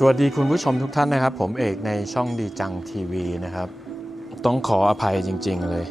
สวัสดีคุณผู้ชมทุกท่านนะครับ ผมเอกในช่องดีจังทีวีนะครับ ต้องขออภัยจริง ๆ เลย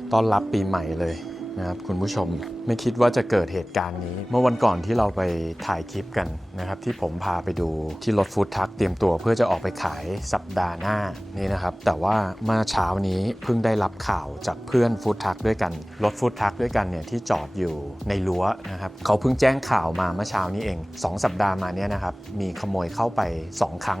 ต้อนรับปีใหม่เลย นะครับคุณผู้ชมไม่คิดว่าจะเกิดเหตุการณ์นี้ เมื่อวันก่อนที่เราไปถ่ายคลิปกันนะครับที่ผมพาไปดูที่รถฟู้ดทักเตรียมตัวเพื่อจะออกไปขายสัปดาห์หน้านี่นะครับ แต่ว่าเมื่อเช้านี้เพิ่งได้รับข่าวจากเพื่อนฟู้ดทักด้วยกันรถฟู้ดทักด้วยกันเนี่ยที่จอดอยู่ในรั้วนะครับเขาเพิ่งแจ้งข่าวมาเมื่อเช้านี้เอง 2 สัปดาห์มาเนี่ยนะครับมีขโมยเข้าไป 2 ครั้ง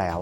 แล้ว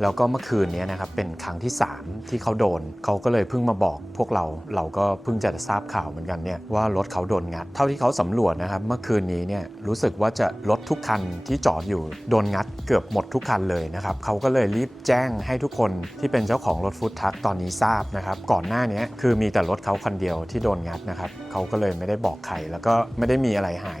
แล้วก็เมื่อคืนนี้นะครับเป็นครั้งที่ 3 ที่เขาโดนเขาก็เลยเพิ่งมาบอกพวกเราเราก็เพิ่งจะทราบข่าวเหมือนกันเนี่ยว่ารถเขาโดนงัด เท่าที่เขาสำรวจนะครับ เมื่อคืนนี้เนี่ยรู้สึกว่าจะรถทุกคันที่จอดอยู่โดนงัดเกือบหมดทุกคันเลยนะครับเขาก็เลยรีบแจ้งให้ทุกคนที่เป็นเจ้าของรถฟู้ดทักตอนนี้ทราบนะครับ ก่อนหน้านี้คือมีแต่รถเขาคันเดียวที่โดนงัดนะครับเขาก็เลยไม่ได้บอกใครแล้วก็ไม่ได้มีอะไรหาย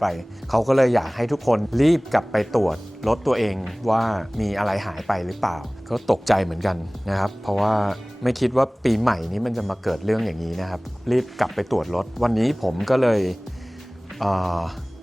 ไป เขาก็เลยอยากให้ทุกคนรีบกลับไปตรวจรถตัวเองว่ามีอะไรหายไปหรือเปล่า ก็ตกใจเหมือนกันนะครับ เพราะว่าไม่คิดว่าปีใหม่นี้มันจะมาเกิดเรื่องอย่างนี้นะครับ รีบกลับไปตรวจรถ วันนี้ผมก็เลยเ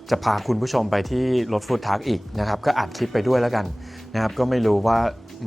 จะพาคุณผู้ชมไปที่รถฟูดทักอีกนะครับ ก็อัดคลิปไปด้วยแล้วกันนะครับ ก็ไม่รู้ว่า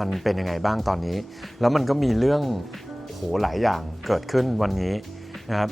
มันเป็นยังไงบ้างตอนนี้ แล้วมันก็มีเรื่องโหหลายอย่างเกิดขึ้นวันนี้นะครับ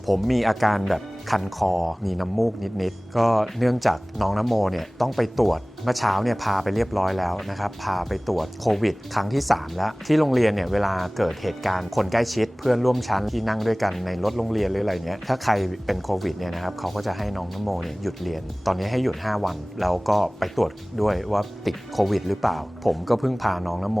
ผมมีอาการแบบ คันคอ มีน้ำมูกนิดๆ ก็เนื่องจากน้องน้ำโมเนี่ยต้องไปตรวจ เมื่อเช้าเนี่ยพาไปเรียบร้อยแล้วนะครับพาไปตรวจโควิดครั้งที่ 3 แล้ว ที่โรงเรียนเนี่ยเวลาเกิดเหตุการณ์คนใกล้ชิด เพื่อนร่วมชั้นที่นั่งด้วยกันในรถโรงเรียนหรืออะไรเนี้ยถ้าใครเป็นโควิดเนี่ยนะครับเขาก็จะให้น้องน้ำโมเนี่ยหยุดเรียน ตอนนี้ให้หยุด 5 วัน แล้วก็ไปตรวจด้วยว่าติดโควิดหรือเปล่า ผมก็เพิ่งพาน้องน้ำโม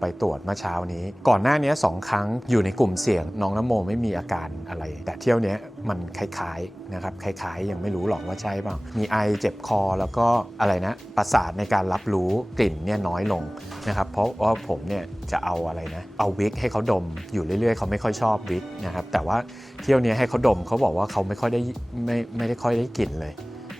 ไปตรวจเมื่อเช้านี้ ก่อนหน้านี้สองครั้งอยู่ในกลุ่มเสี่ยงน้องน้ำโมไม่มีอาการอะไร แต่เที่ยวเนี้ยมันคล้ายๆนะครับคล้ายๆ ยังไม่รู้หรอกว่าใช่เปล่ามีไอเจ็บคอแล้วก็อะไรนะประสาทในการรับรู้กลิ่นเนี่ยน้อยลงนะครับเพราะว่าผมเนี่ยจะเอาอะไรนะเอาวิกให้เขาดมอยู่เรื่อยๆ เขาไม่ค่อยชอบวิกนะครับแต่ว่าเที่ยวเนี้ยให้เขาดมเขาบอกว่าเขาไม่ค่อยได้ไม่ไม่ได้ค่อยได้กลิ่นเลย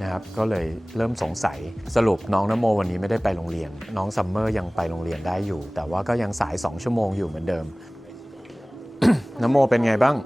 นะครับก็เลยเริ่มสงสัยสรุปน้องนโมวันนี้ไม่ได้ไปโรงเรียน น้องซัมเมอร์ยังไปโรงเรียนได้อยู่ แต่ว่าก็ยังสาย 2 ชั่วโมงอยู่เหมือนเดิม นโมเป็นไงบ้าง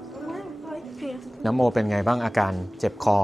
นโมเป็นไงบ้างอาการเจ็บคอ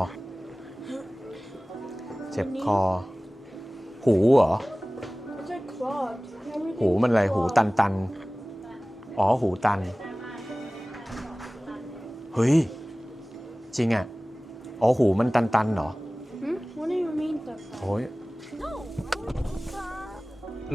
เจ็บคอ หูเหรอ It's like clogged. Everything's หูมันอะไร หูตันตันอ๋อ หูตัน เฮ้ย จริงอะ อ๋อ หูมันตันตันๆเหรอ Hmm? What do you mean that? โอ้ย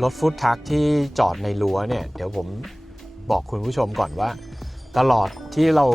รถฟู้ดทรัคที่จอดในรั้วเนี่ย เดี๋ยวผมบอกคุณผู้ชมก่อนว่า ตลอดที่เรา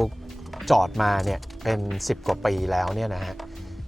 จอดมาเนี่ยเป็น 10 กว่าปีแล้วเนี่ยนะฮะ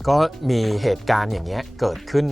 ก็มีเหตุการณ์อย่างเงี้ยเกิดขึ้น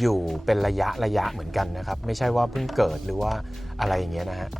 อยู่เป็นระยะระยะเหมือนกันนะครับ ไม่ใช่ว่าเพิ่งเกิดหรือว่าอะไรอย่างเงี้ยนะฮะ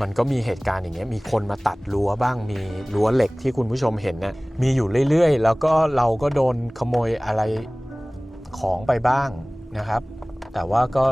มันก็มีเหตุการณ์อย่างเงี้ยมีคนมาตัดรั้วบ้างมีรั้วเหล็กที่คุณผู้ชมเห็นเนี่ยมีอยู่เรื่อยๆ แล้วก็เราก็โดนขโมยอะไรของไปบ้างนะครับ แต่ว่าก็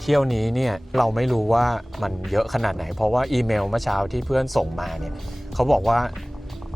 เที่ยวนี้เนี่ยเราไม่รู้ว่ามันเยอะขนาดไหน เพราะว่าอีเมลเมื่อเช้าที่เพื่อนส่งมาเนี่ยเขาบอกว่า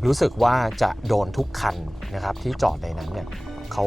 รู้สึกว่าจะโดนทุกคันนะครับที่จอดในนั้นเนี่ยเขา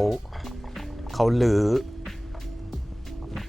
เขาลือ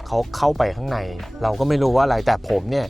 เขาเข้าไปข้างใน เราก็ไม่รู้ว่าอะไรแต่ผมเนี่ย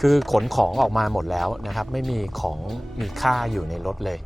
คือขนของออกมาหมดแล้วนะครับ ไม่มีของมีค่าอยู่ในรถเลย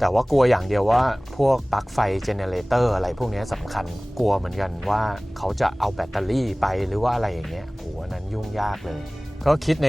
แต่ว่ากลัวอย่างเดียวว่าพวกปลั๊กไฟเจเนเรเตอร์อะไรพวกนี้สำคัญกลัวเหมือนกันว่าเขาจะเอาแบตเตอรี่ไปหรือว่าอะไรอย่างเงี้ยโอ้โหอันนั้นยุ่งยากเลย ก็คิดใน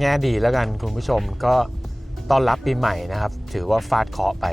แง่ดีแล้วกันคุณผู้ชมก็ต้อนรับปีใหม่นะครับ ถือว่าฟาดเคาะไป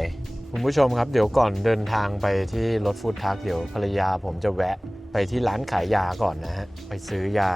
คุณผู้ชมครับเดี๋ยวก่อนเดินทางไปที่รถฟู้ดทักเดี๋ยวภรรยาผมจะแวะไปที่ร้านขายยาก่อนนะฮะไปซื้อยา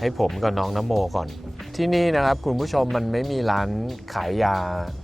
ให้ผมกับน้องน้ำโมก่อน ที่นี่นะครับคุณผู้ชมมันไม่มีร้านขายยา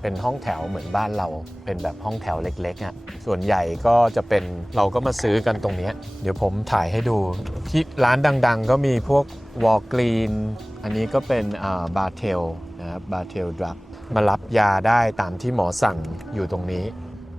เป็นห้องแถวเหมือนบ้านเรา เป็นแบบห้องแถวเล็กๆอะ่ะส่วนใหญ่ก็จะเป็นเราก็มาซื้อกันตรงนี้เดี๋ยวผมถ่ายให้ดูที่ร้านดังๆ ก็มีพวกวอลกรีนอันนี้ก็เป็นบาเทลนะครับบาเทลดรักมารับยาได้ตามที่หมอสั่งอยู่ตรงนี้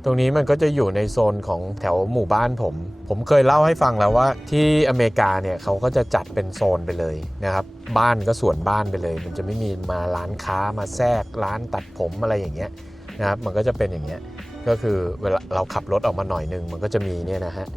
ตรงนี้มันก็จะอยู่ในโซนของแถวหมู่บ้านผม ผมเคยเล่าให้ฟังแล้วว่าที่อเมริกาเนี่ยเขาก็จะจัดเป็นโซนไปเลยนะครับ บ้านก็ส่วนบ้านไปเลย มันจะไม่มีมาร้านค้ามาแทรกร้านตัดผมอะไรอย่างเงี้ยนะครับ มันก็จะเป็นอย่างเงี้ย ก็คือเวลาเราขับรถออกมาหน่อยหนึงมันก็จะมีเนี่ยนะฮะ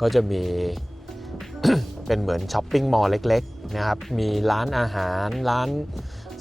ก็จะมีเป็นเหมือนช้อปปิ้งมอลล์เล็กๆนะครับ มีร้านอาหารร้าน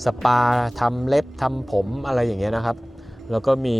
สปาทำเล็บทำผมอะไรอย่างเงี้ยนะครับ แล้วก็มี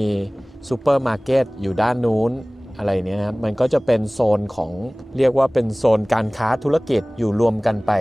ซูเปอร์มาร์เก็ตอยู่ด้านนู้นอะไรเนี้ยนะครับมันก็จะเป็นโซนของเรียกว่าเป็นโซนการค้าธุรกิจอยู่รวมกันไป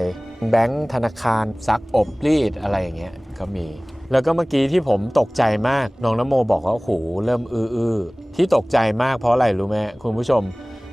แบงก์ธนาคารซักอบรีดอะไรอย่างเงี้ยก็มี แล้วก็เมื่อกี้ที่ผมตกใจมากน้องนโมบอกว่าโอ้โหเริ่มอื้อที่ตกใจมากเพราะอะไรรู้ไหมคุณผู้ชม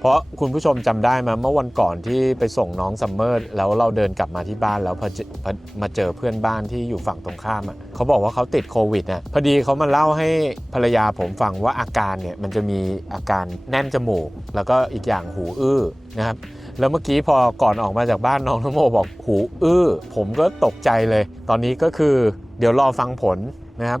เพราะคุณผู้ชมจำได้มาเมื่อวันก่อนที่ไปส่งน้องซัมเมอร์แล้วเราเดินกลับมาที่บ้านแล้วพอพอมาเจอเพื่อนบ้านที่อยู่ฝั่งตรงข้ามอะเขาบอกว่าเขาติดโควิดอะพอดีเขามาเล่าให้ภรรยาผมฟังว่าอาการเนี่ยมันจะมีอาการแน่นจมูก แล้วก็อีกอย่างหูอื้อนะครับแล้วเมื่อกี้พอก่อนออกมาจากบ้านน้องนโมบอกหูอื้อ ผมก็ตกใจเลย ตอนนี้ก็คือเดี๋ยวรอฟังผลนะครับ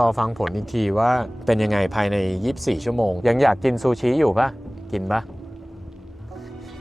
รอฟังผลอีกทีว่าเป็นยังไงภายใน 24 ชั่วโมง ยังอยากกินซูชิอยู่ปะกินปะ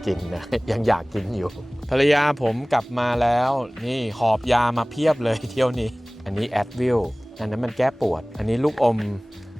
กินนะยังอยากกินอยู่ ภรรยาผมกลับมาแล้วนี่หอบยามาเพียบเลยเที่ยวนี้ อันนี้แอดวิลอันนั้นมันแก้ปวด อันนี้ลูกอม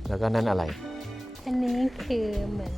แล้วก็นั่นอะไร อันนี้คือเหมือน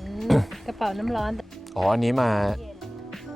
กระเป๋าน้ำร้อนแต่อ๋อ อันนี้มาเย็น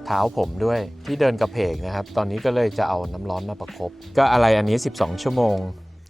เท้าผมด้วยที่เดินกระเพกนะครับ ตอนนี้ก็เลยจะเอาน้ำร้อนมาประคบก็อะไรอันนี้ 12 ชั่วโมง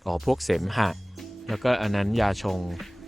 อ๋อพวกเสมหะ แล้วก็อันนั้นยาชง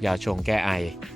ยาชงแก้ไอ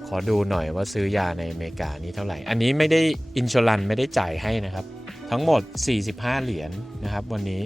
ขอดูหน่อยว่าซื้อยาในอเมริกานี้เท่าไหร่ อันนี้ไม่ได้อินชลันไม่ได้จ่ายให้นะครับ ทั้งหมด 45 เหรียญนะครับ วันนี้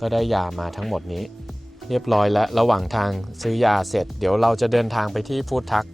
ก็ได้ยามาทั้งหมดนี้ เรียบร้อยแล้วระหว่างทางซื้อยาเสร็จ เดี๋ยวเราจะเดินทางไปที่ฟู้ดทัก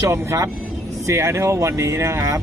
ผู้ชมครับเซีแอตเทลวันนี้นะครับ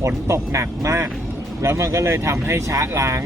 ฝนตกหนักมาก แล้วมันก็เลยทำให้ชะล้าง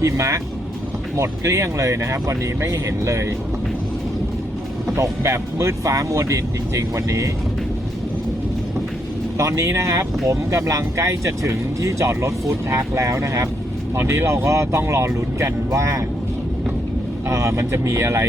หิมะ หมดเกลี้ยงเลยนะครับ วันนี้ไม่เห็นเลย ตกแบบมืดฟ้ามัวดินจริง ๆ วันนี้ ตอนนี้นะครับ ผมกำลังใกล้จะถึงที่จอดรถฟู้ดทรัคแล้วนะครับ ตอนนี้เราก็ต้องรอลุ้นกันว่าเออมันจะมีอะไร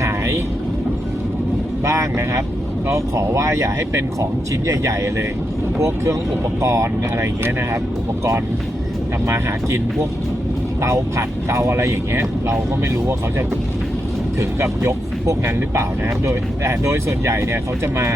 หายบ้างนะครับ ก็ขอว่าอย่าให้เป็นของชิ้นใหญ่ ๆ เลย พวกเครื่องอุปกรณ์อะไรอย่างเงี้ยนะครับ อุปกรณ์ทำมาหากินพวกเตาผัดเตาอะไรอย่างเงี้ย เราก็ไม่รู้ว่าเขาจะถึงกับยกพวกนั้นหรือเปล่านะครับ โดยแต่โดยส่วนใหญ่เนี่ยเขาจะมา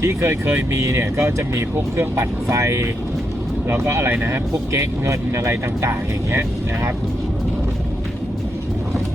ที่เคยเคยมีเนี่ยก็จะมีพวกเครื่องปั่นไฟแล้วก็อะไรนะฮะพวกเก๊กเงินอะไรต่างๆ อย่างเงี้ยนะครับ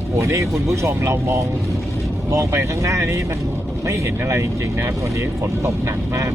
โอ้นี่คุณผู้ชมเรามองมองไปข้างหน้านี่มัน ไม่เห็นอะไรจริงๆนะครับวันนี้ฝนตกหนักมาก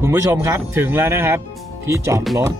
คุณผู้ชมครับถึงแล้วนะครับ ที่จอดรถ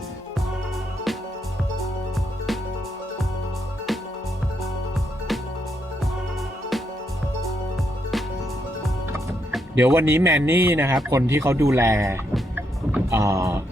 เดี๋ยววันนี้แมนนี่นะครับ คนที่เขาดูแล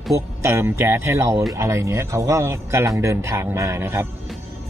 พวกเติมแก๊สให้เราอะไรเนี้ยเขาก็กำลังเดินทางมานะครับ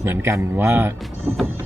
เหมือนกันว่า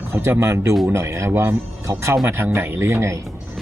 เขาจะมาดูหน่อยนะครับว่าเขาเข้ามาทางไหนหรือยังไง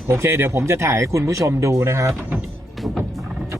โอเค เดี๋ยวผมจะถ่ายให้คุณผู้ชมดูนะครับ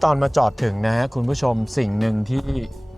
ตอนมาจอดถึงนะฮะคุณผู้ชมสิ่งหนึ่งที่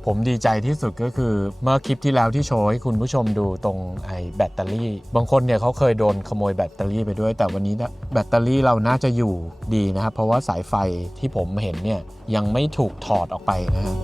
ผมดีใจที่สุดก็คือเมื่อคลิปที่แล้วที่โชว์ให้คุณผู้ชมดูตรงไอ้แบตเตอรี่ บางคนเนี่ยเขาเคยโดนขโมยแบตเตอรี่ไปด้วย แต่วันนี้นะแบตเตอรี่เราน่าจะอยู่ดีนะครับ เพราะว่าสายไฟที่ผมเห็นเนี่ยยังไม่ถูกถอดออกไปนะฮะ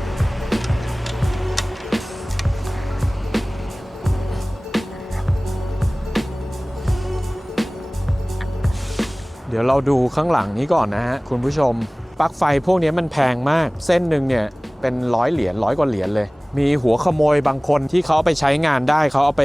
เดี๋ยวเราดูข้างหลังนี้ก่อนนะฮะคุณผู้ชมปลั๊กไฟพวกนี้มันแพงมาก เส้นหนึ่งเนี่ยเป็นร้อยเหรียญร้อยกว่าเหรียญเลย มีหัวขโมยบางคนที่เขาเอาไปใช้งานได้เขาเอาไป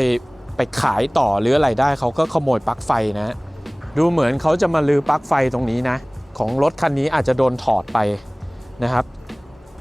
ไปขายต่อหรืออะไรได้เขาก็ขโมยปลั๊กไฟนะ ดูเหมือนเขาจะมาลือปลั๊กไฟตรงนี้นะ ของรถคันนี้อาจจะโดนถอดไปนะครับ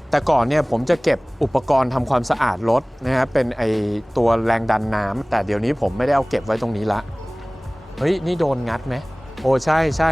แต่ก่อนเนี่ยผมจะเก็บอุปกรณ์ทำความสะอาดรถนะครับเป็นไอตัวแรงดันน้ำแต่เดี๋ยวนี้ผมไม่ได้เอาเก็บไว้ตรงนี้ละเฮ้ยนี่โดนงัดไหม อ้ใช่ใช่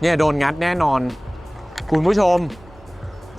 เนี่ยโดนงัดแน่นอน คุณผู้ชม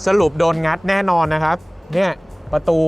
สรุปโดนงัดแน่นอนนะครับ เนี่ยประตู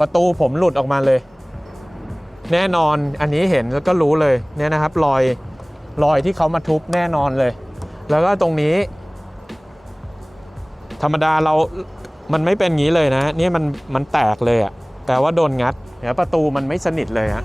ประตูผมหลุดออกมาเลย แน่นอนอันนี้เห็นแล้วก็รู้เลยเนี่ยนะครับรอยรอยที่เขามาทุบแน่นอนเลย แล้วก็ตรงนี้ ธรรมดาเรามันไม่เป็นงี้เลยนะเนี่ยมันมันแตกเลยอะ่ะแปลว่าโดนงัด เดี๋ยวประตูมันไม่สนิทเลยฮะ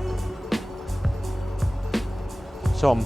ชม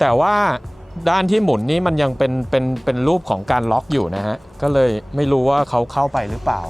แต่ว่าด้านที่หมุนนี่มันยังเป็นเป็นเป็นรูปของการล็อกอยู่นะฮะ ก็เลยไม่รู้ว่าเขาเข้าไปหรือเปล่า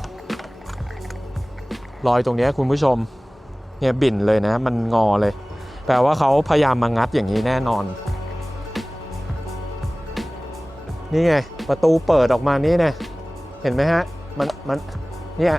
รอยตรงนี้คุณผู้ชม เนี่ยบิ่นเลยนะ มันงอเลย แปลว่าเขาพยายามมางัดอย่างนี้แน่นอน นี่ไง ประตูเปิดออกมานี่นะเห็นไหมฮะ มัน มัน เนี่ย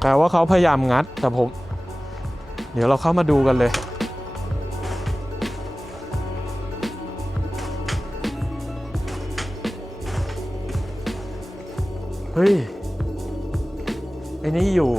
แปลว่าเขาพยายามงัด แต่ผม เดี๋ยวเราเข้ามาดูกันเลย เฮ้ย ไอ้นี่อยู่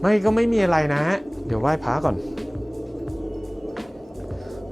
ไม่ก็ไม่มีอะไรนะ เดี๋ยวไหว้พระก่อน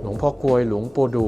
หลวงพ่อกลวยหลวงปู่ดู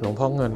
หลวงพ่อเงิน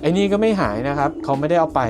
ไอ้นี่ก็ไม่หายนะครับ เขาไม่ได้เอาไป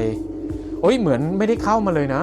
โอ้ยเหมือนไม่ได้เข้ามาเลยนะ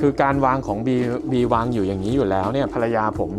คือการวางของบีบีวางอยู่อย่างนี้อยู่แล้วเนี่ยภรรยาผม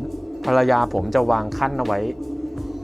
ภรรยาผมจะวางขั้นเอาไว้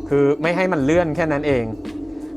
คือไม่ให้มันเลื่อนแค่นั้นเอง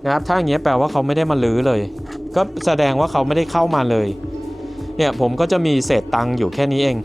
นะครับถ้าอย่างเงี้ยแปลว่าเขาไม่ได้มาลื้อเลย ก็แสดงว่าเขาไม่ได้เข้ามาเลย เนี่ยผมก็จะมีเศษตังค์อยู่แค่นี้เอง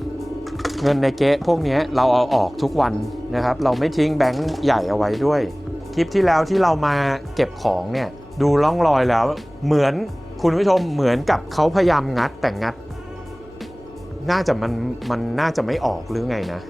เงินในเก๊ะพวกนี้เราเอาออกทุกวันนะครับ เราไม่ทิ้งแบงค์ใหญ่เอาไว้ด้วย คลิปที่แล้วที่เรามาเก็บของเนี่ยดูร่องรอยแล้ว เหมือนคุณผู้ชมเหมือนกับเขาพยายามงัดแต่งัด น่าจะมันมันน่าจะไม่ออกหรือไงนะ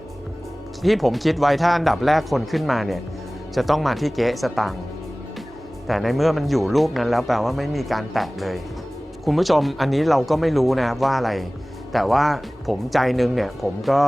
ที่ผมคิดไว้ถ้าอันดับแรกคนขึ้นมาเนี่ยจะต้องมาที่เก๊ะสตังค์แต่ในเมื่อมันอยู่รูปนั้นแล้วแปลว่าไม่มีการแตะเลย คุณผู้ชมอันนี้เราก็ไม่รู้นะครับว่าอะไร แต่ว่าผมใจนึงเนี่ยผมก็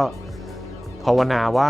ภาวนาว่า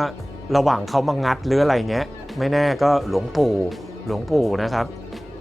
ระหว่างเขามางัดหรืออะไรเงี้ย ไม่แน่ก็หลวงปู่หลวงปู่นะครับ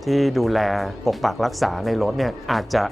ที่ดูแลปกปักรักษาในรถเนี่ยอาจจะ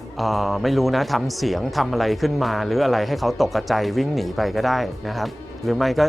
ไม่รู้นะทำเสียงทำอะไรขึ้นมา หรืออะไรให้เขาตกกระใจวิ่งหนีไปก็ได้นะครับ หรือไม่ก็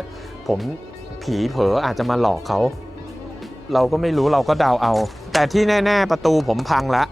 ผมผีเผลออาจจะมาหลอกเขา เราก็ไม่รู้เราก็เดาเอา แต่ที่แน่ ๆ ประตูผมพังล้ว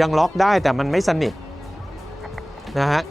ยังล็อกได้แต่มันไม่สนิทนะฮะ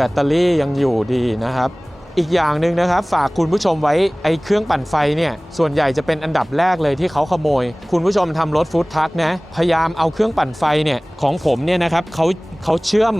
บตเตอรี่ยังอยู่ดีนะครับ อีกอย่างหนึ่งนะครับ ฝากคุณผู้ชมไว้ไอ้เครื่องปั่นไฟเนี่ยส่วนใหญ่จะเป็นอันดับแรกเลยที่เขาขโมย คุณผู้ชมทำรถฟู้ดทักนะพยายามเอาเครื่องปั่นไฟเนี่ยของผมเนี่ยนะครับเขาเขาเชื่อม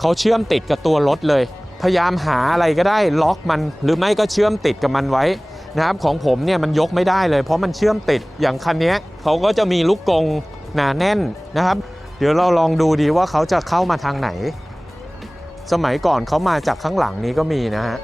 เขาเชื่อมติดกับตัวรถเลย พยายามหาอะไรก็ได้ล็อกมัน หรือไม่ก็เชื่อมติดกับมันไว้นะครับของผมเนี่ยมันยกไม่ได้เลยเพราะมันเชื่อมติดอย่างคันนี้เขาก็จะมีลูกกรงหนาแน่นนะครับ เดี๋ยวเราลองดูดีว่าเขาจะเข้ามาทางไหน สมัยก่อนเขามาจากข้างหลังนี้ก็มีนะฮะ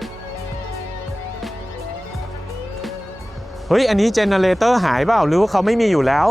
เฮ้ย อันนี้เจเนเรเตอร์หายเปล่า หรือว่าเขาไม่มีอยู่แล้ว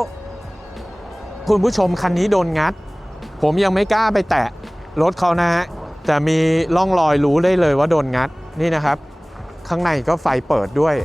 คุณผู้ชมคันนี้โดนงัด ผมยังไม่กล้าไปแตะรถเขานะฮะ แต่มีร่องรอยรู้ได้เลยว่าโดนงัดนี่นะครับ ข้างในก็ไฟเปิดด้วย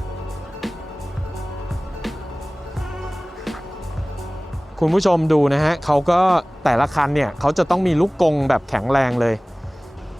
คุณผู้ชมดูนะฮะเขาก็แต่ละคันเนี่ยเขาจะต้องมีลูกกงแบบแข็งแรงเลย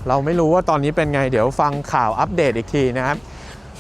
เราไม่รู้ว่าตอนนี้เป็นไง เดี๋ยวฟังข่าวอัปเดตอีกทีนะครับ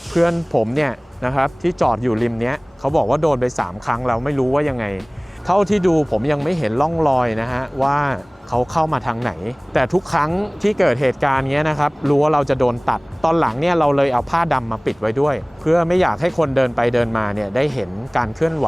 เพื่อนผมเนี่ยนะครับที่จอดอยู่ริมเนี้ยเขาบอกว่าโดนไป 3 ครั้งแล้วไม่รู้ว่ายังไง เท่าที่ดูผมยังไม่เห็นร่องรอยนะฮะว่าเขาเข้ามาทางไหน แต่ทุกครั้งที่เกิดเหตุการณ์เนี้ยนะครับรู้ว่าเราจะโดนตัด ตอนหลังเนี่ยเราเลยเอาผ้าดำมาปิดไว้ด้วย เพื่อไม่อยากให้คนเดินไปเดินมาเนี่ยได้เห็นการเคลื่อนไหว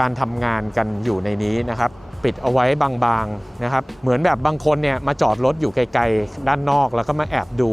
การทำงานกันอยู่ในนี้นะครับ ปิดเอาไว้บางๆนะครับ เหมือนแบบบางคนเนี่ยมาจอดรถอยู่ไกลๆด้านนอก แล้วก็มาแอบดู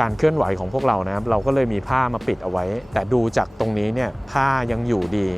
การเคลื่อนไหวของพวกเรานะครับ เราก็เลยมีผ้ามาปิดเอาไว้ แต่ดูจากตรงนี้เนี่ยผ้ายังอยู่ดี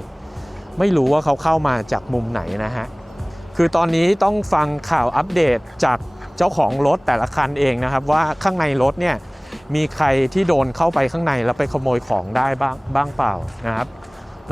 ไม่รู้ว่าเขาเข้ามาจากมุมไหนนะฮะคือตอนนี้ต้องฟังข่าวอัปเดตจากเจ้าของรถแต่ละคันเองนะครับ ว่าข้างในรถเนี่ยมีใครที่โดนเข้าไปข้างในแล้วไปขโมยของได้บ้างบ้างเปล่านะครับ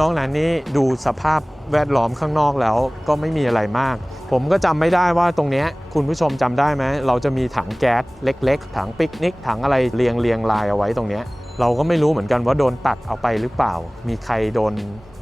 นอกนั้นนี่ดูสภาพแวดล้อมข้างนอกแล้วก็ไม่มีอะไรมาก ผมก็จำไม่ได้ว่าตรงนี้คุณผู้ชมจำได้ไหม เราจะมีถังแก๊สเล็ก ๆ ถังปิกนิก ถังอะไรเรียงเรียงรายเอาไว้ตรงนี้เราก็ไม่รู้เหมือนกันว่าโดนตัดเอาไปหรือเปล่า มีใครโดน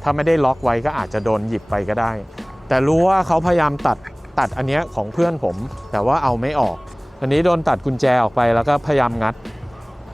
ถ้าไม่ได้ล็อกไว้ก็อาจจะโดนหยิบไปก็ได้ แต่รู้ว่าเขาพยายามตัดตัดอันนี้ของเพื่อนผม แต่ว่าเอาไม่ออก อันนี้โดนตัดกุญแจออกไปแล้วก็พยายามงัด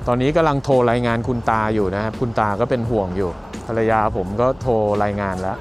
ตอนนี้กำลังโทรรายงานคุณตาอยู่นะครับ คุณตาก็เป็นห่วงอยู่ ภรรยาผมก็โทรรายงานแล้ว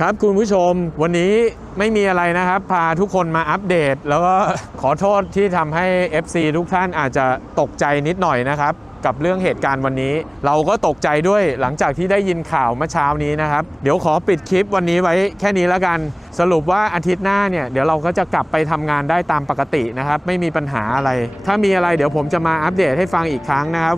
ครับคุณผู้ชมวันนี้ไม่มีอะไรนะครับ พาทุกคนมาอัปเดต แล้วก็ขอโทษที่ทำให้ FC ทุกท่านอาจจะตกใจนิดหน่อยนะครับ กับเรื่องเหตุการณ์วันนี้ เราก็ตกใจด้วยหลังจากที่ได้ยินข่าวเมื่อเช้านี้นะครับ เดี๋ยวขอปิดคลิปวันนี้ไว้แค่นี้แล้วกัน สรุปว่าอาทิตย์หน้าเนี่ยเดี๋ยวเราก็จะกลับไปทำงานได้ตามปกตินะครับ ไม่มีปัญหาอะไร ถ้ามีอะไรเดี๋ยวผมจะมาอัปเดตให้ฟังอีกครั้งนะครับ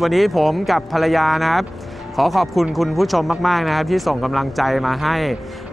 วันนี้ผมกับภรรยานะครับขอขอบคุณคุณผู้ชมมากๆนะครับที่ส่งกำลังใจมาให้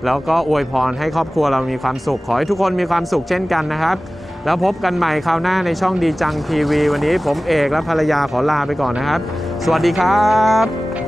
แล้วก็อวยพรให้ครอบครัวเรามีความสุขขอให้ทุกคนมีความสุขเช่นกันนะครับ แล้วพบกันใหม่คราวหน้าในช่องดีจังทีวี วันนี้ผมเอกและภรรยาขอลาไปก่อนนะครับ สวัสดีครับ